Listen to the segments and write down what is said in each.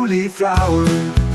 Cauliflower TV.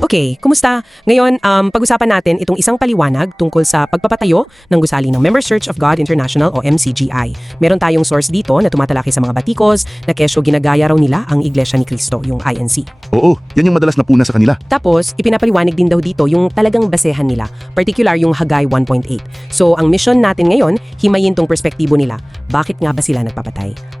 Okay, kumusta? Ngayon, um, pag-usapan natin itong isang paliwanag tungkol sa pagpapatayo ng gusali ng Member Church of God International o MCGI. Meron tayong source dito na tumatalaki sa mga batikos na kesyo ginagaya raw nila ang Iglesia ni Cristo, yung INC. Oo, yan yung madalas na puna sa kanila. Tapos, ipinapaliwanag din daw dito yung talagang basehan nila, particular yung Hagay 1.8. So, ang mission natin ngayon, himayin tong perspektibo nila. Bakit nga ba sila nagpapatay?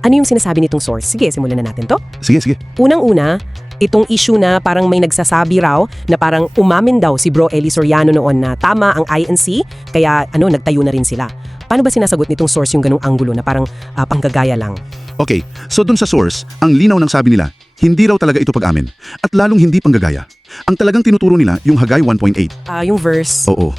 Ano yung sinasabi nitong source? Sige, simulan na natin to. Sige, sige. Unang-una, itong issue na parang may nagsasabi raw na parang umamin daw si Bro Eli Soriano noon na tama ang INC, kaya ano, nagtayo na rin sila. Paano ba sinasagot nitong source yung ganung anggulo na parang ah, panggagaya lang? Okay, so dun sa source, ang linaw ng sabi nila, hindi raw talaga ito pag-amin. At lalong hindi panggagaya. Ang talagang tinuturo nila yung Hagay 1.8. Ah, yung verse. Oo,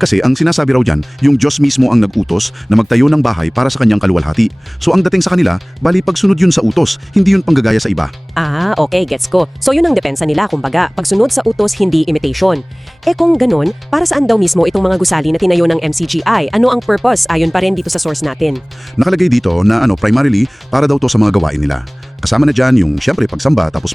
kasi ang sinasabi raw dyan, yung Diyos mismo ang nag-utos na magtayo ng bahay para sa kanyang kaluwalhati. So ang dating sa kanila, bali pagsunod yun sa utos, hindi yun panggagaya sa iba. Ah, okay, gets ko. So yun ang depensa nila, kumbaga, pagsunod sa utos, hindi imitation. Eh kung ganun, para saan daw mismo itong mga gusali na tinayo ng MCGI? Ano ang purpose ayon pa rin dito sa source natin? Nakalagay dito na ano, primarily, para daw to sa mga gawain nila. Kasama na dyan yung syempre pagsamba tapos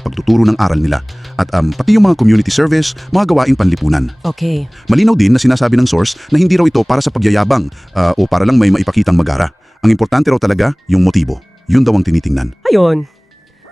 pagtuturo ng aral nila. At um, pati yung mga community service, mga gawaing panlipunan. Okay. Malinaw din na sinasabi ng source na hindi raw ito para sa pagyayabang ah, o para lang may maipakitang magara. Ang importante raw talaga yung motibo. Yun daw ang tinitingnan. Ayun.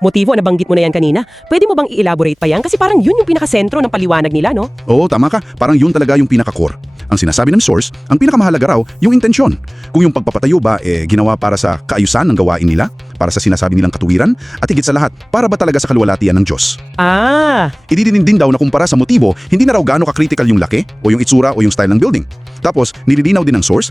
Motibo, nabanggit mo na yan kanina. Pwede mo bang i-elaborate pa yan? Kasi parang yun yung pinakasentro ng paliwanag nila, no? Oo, tama ka. Parang yun talaga yung pinaka-core. Ang sinasabi ng source, ang pinakamahalaga raw, yung intensyon. Kung yung pagpapatayo ba eh, ginawa para sa kaayusan ng gawain nila, para sa sinasabi nilang katuwiran, at higit sa lahat, para ba talaga sa kaluwalhatian ng Diyos. Ah, Ididinin din daw na kumpara sa motibo, hindi na raw gaano ka-critical yung laki, o yung itsura, o yung style ng building. Tapos, nililinaw din ng source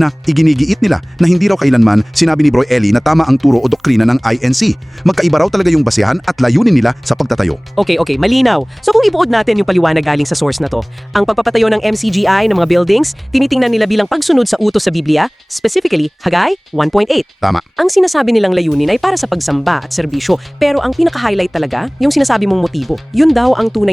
na iginigiit nila na hindi raw kailanman sinabi ni Bro Eli na tama ang turo o doktrina ng INC. Magkaiba raw talaga yung basehan at layunin nila sa pagtatayo. okay, okay, malinaw. So kung ibuod natin yung paliwanag galing sa source na to, ang pagpapatayo ng MCGI ng mga buildings, tinitingnan nila bilang pagsunod sa utos sa Biblia, specifically, Hagay 1.8. Tama. Ang sinasabi nilang layunin ay para sa pagsamba at serbisyo, pero ang pinaka-highlight talaga, yung sinasabi mong motibo. Yun daw ang tunay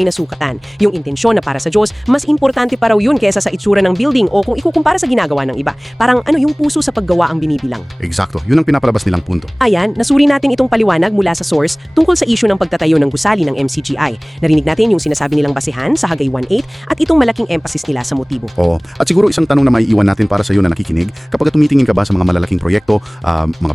na sukatan. Yung intensyon na para sa Diyos, mas importante pa raw yun kesa sa itsura ng building o kung ikukumpara sa ginagawa ng iba. Parang ano yung puso sa paggawa ang binibilang. Eksakto. Yun ang pinapalabas nilang punto. Ayan, nasuri natin itong paliwanag mula sa source tungkol sa issue ng pagtatayo ng gusali ng MCGI. Narinig natin yung sinasabi nilang basehan sa Hagay 1.8 at itong malaking emphasis nila sa motibo. Oo. At siguro isang tanong na maiiwan natin para sa iyo na nakikinig, kapag tumitingin ka ba sa mga malalaking proyekto, ah, mga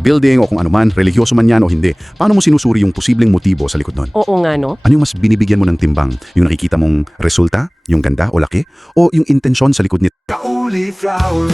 building o kung ano man, religyoso man yan o hindi, paano mo sinusuri yung posibleng motibo sa likod nun? Oo nga no? Ano yung mas binibigyan mo ng timbang? Yung nakikita mong resulta? Yung ganda o laki? O yung intensyon sa likod nito? Cauliflower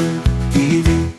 TV.